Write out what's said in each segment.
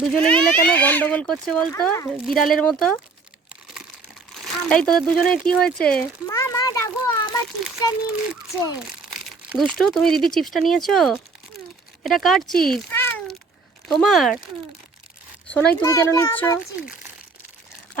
দুজনে মিলে কেন গন্ডগোল করছে বলতো? বিড়ালের মতো? তাই তোদের দুজনের কি হয়েছে? মা মা দেখো আমার চিপসটা নিয়ে নিচ্ছে। দুষ্টু তুমি দিদি চিপসটা নিয়েছো? এটা কার চিপস? তোমার? সোনাই তুমি কেন নিচ্ছ?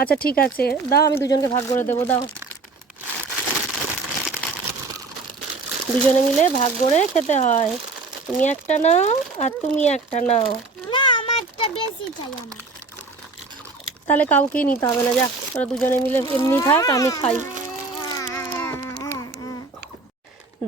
আচ্ছা ঠিক আছে। দাও আমি দুজনকে ভাগ করে দেবো দাও। দুজনে মিলে ভাগ করে খেতে হয়। তুমি একটা নাও আর তুমি একটা নাও। তাহলে কাউকেই নিতে হবে না যা তোরা দুজনে মিলে এমনি থাক, আমি খাই।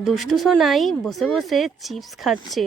দুষ্টু সোনাই বসে বসে চিপস খাচ্ছে।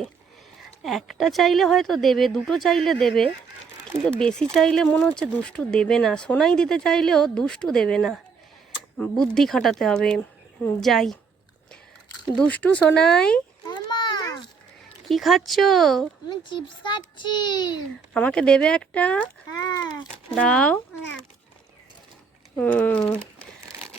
একটা চাইলে হয়তো দেবে, দুটো চাইলে দেবে, কিন্তু বেশি চাইলে মনে হচ্ছে দুষ্টু দেবে না। সোনাই দিতে চাইলেও দুষ্টু দেবে না। বুদ্ধি খাটাতে হবে। যাই। দুষ্টু সোনাই কি খাচ্ছো? আমি চিপস খাচ্ছি। আমাকে দেবে একটা? হ্যাঁ। দাও। হুম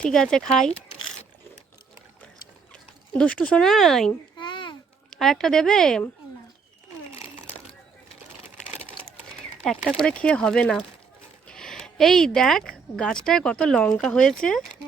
ঠিক আছে খাই। দুষ্টু সোনাই হ্যাঁ। আর একটা দেবে একটা করে খেয়ে হবে না। এই দেখ গাছটায় কত লঙ্কা হয়েছে। হ্যাঁ।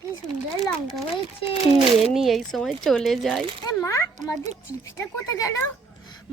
কি সুন্দর লঙ্কা হয়েছে। নিয়ে নিয়ে এই সময় চলে যাই। মা আমাদের চিপসটা কোথায় গেল?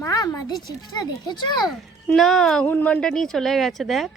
মা আমাদের চিপসটা দেখেছ? না হুনমানটা নিয়ে চলে গেছে দেখ।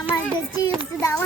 আমাদের চিপস দাও। হ্যাঁ